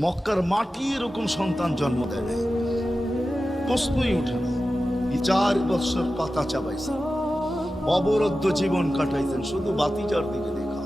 মক্কার মাটি এরকম সন্তান জন্ম দেয় নাই। প্রশ্নই ওঠে না। চার বৎসর পাতা চাবাইছেন অবরুদ্ধ জীবন কাটাইছেন। শুধু বাতিজার দিকে দেখা।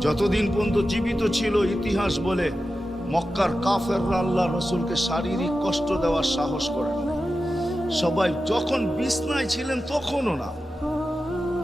যতদিন পর্যন্ত জীবিত ছিল ইতিহাস বলে, মক্কার কাফেররা আল্লাহ রসুলকে শারীরিক কষ্ট দেওয়ার সাহস করেন নাই সবাই যখন বিছনায় ছিলেন তখনও না।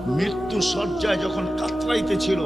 মৃত্যু সজ্জায় যখন কাতরাইতে ছিল,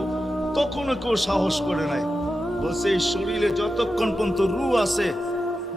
তখনও কেউ সাহস করে নাই। বলছে এই শরীরে যতক্ষণ পর্যন্ত রু আছে,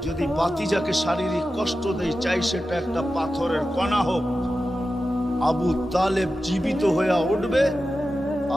যদি বাতিজাকে শারীরিক কষ্ট দেয়, চাই সেটা একটা পাথরের কণা হোক। আবু তালেব জীবিত হয়ে উঠবে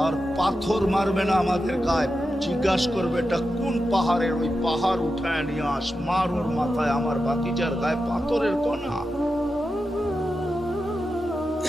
আর পাথর মারবে না আমাদের গায়ে। জিজ্ঞাসা করবে, এটা কোন পাহাড়ের ওই পাহাড় উঠায় নিয়ে আস? মার ওর মাথায়, আমার বাতিজার গায়ে পাথরের কণা।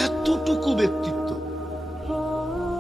এতটুকু ব্যক্তিত্ব,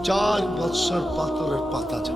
চার বৎসর পাথরের পাতা যা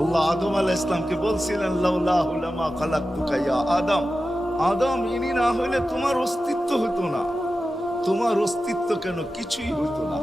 আল্লাহ আদম আলাহ ইসলামকে বলছিলেন লাউলাহু লামা খালাকতুকা ইয়া আদম। আদম, ইনি না হইলে তোমার অস্তিত্ব হতো না। তোমার অস্তিত্ব কেন কিছুই হতো না।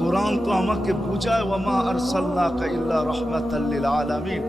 কোরআন তো আমাকে বুঝায়, ওয়ামা আরসালনাকা ইল্লা রাহমাতাল লিল আলামিন।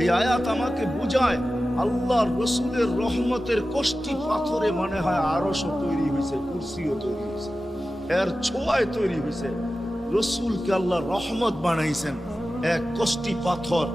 এই আয়াত আমাকে বুঝায়, আল্লাহর রসুলের রহমতের কষ্টি পাথরে মনে হয় আরশও তৈরি হয়েছে কুরসিও তৈরি হয়েছে এর ছোঁয়ায় তৈরি হয়েছে রসুলকে আল্লাহ রহমত বানাইছেন, এক কষ্টি পাথর।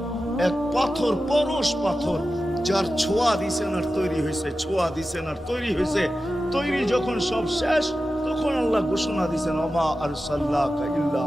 এক পাথর, পরশ পাথর, যার ছোঁয়া দিছেন আর তৈরি হয়েছে ছোঁয়া দিছেন আর তৈরি হয়েছে তৈরি যখন সব শেষ, তখন আল্লাহ ঘোষণা দিছেন অমা আর সাল্লাহ ইল্লা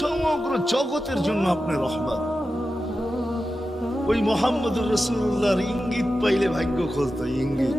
সমগ্র জগতের জন্য আপনি রহমত। ওই মোহাম্মদুর রসুল্লাহর ইঙ্গিত পাইলে ভাগ্য খুলতো, ইঙ্গিত।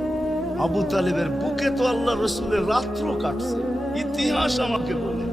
আবু তালেবের বুকে তো আল্লাহ রসুলের রাত্র কাটছে। ইতিহাস আমাকে বলে।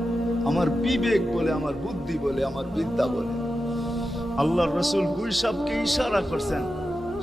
আমার বিবেক বলে, আমার বুদ্ধি বলে, আমার বিদ্যা বলে। আল্লাহ রসুল গুইসাবকে ইশারা করছেন,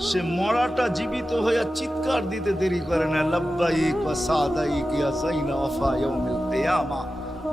সে মরাটা জীবিত হয়ে চিৎকার দিতে দেরি করে না, লাব্বাইক ওয়া সাদাইক ইয়া যাইনা ওয়াফা ইয়াউমিল কিয়ামা।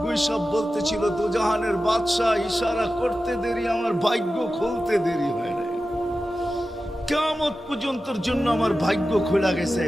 গুইসাব বলতেছিল, দুজাহানের বাদশা ইশারা করতে দেরি, আমার ভাগ্য খুলতে দেরি হয় না কেমত পর্যন্তর জন্য আমার ভাগ্য খোলা গেছে।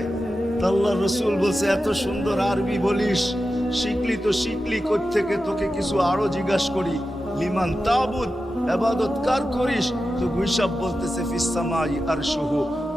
আল্লাহ রসুল বলছে, এত সুন্দর আরবি বলিস। শিখলি তো শিখলি থেকে তোকে কিছু আরও জিজ্ঞাসা করি। লিমান তাবুদ এবাদত কার করিস? তো গুইসাব বলতেছে ফিসামাই আর শুহ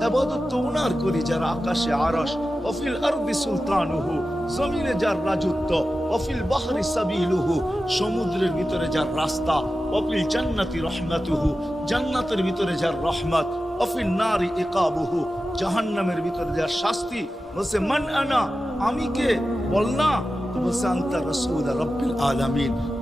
এবাদত তো উনার করি, যার আকাশে আরস অফিল আরবি সুলতানুহু, জমিনে যার রাজত্ব। অফিল বাহরি সাবিলুহু, সমুদ্রের ভিতরে যার রাস্তা। অফিল জান্নাতি রহমাতুহু, জান্নাতের ভিতরে যার রহমত। অফিল নারী ইকাবুহু, জাহান্নামের ভিতরে যার শাস্তি। বলছে, মান আনা, আমি কে? বল না।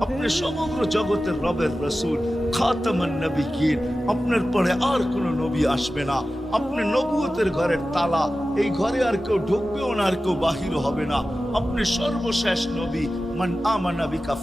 আপনি সমগ্র জগতের রবের রসুল খাতামান নবিকিন আপনার পরে আর কোন নবী আসবে না। আপনি নবুয়তের ঘরের তালা, এই ঘরে আর কেউ ঢুকবেও না, আর কেউ বাহির হবে না। আপনি সর্বশেষ নবী, মান আমানা বিকা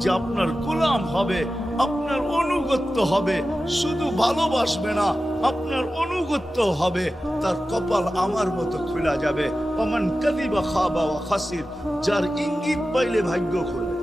যে আপনার গোলাম হবে আপনার অনুগত্য হবে। শুধু ভালোবাসবে না, আপনার অনুগত্য হবে। তার কপাল আমার মতো খোলা যাবে। অমান কাদিবা খাবা ওয়া খাসির, যার ইঙ্গিত পাইলে ভাগ্য খোলে।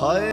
হয়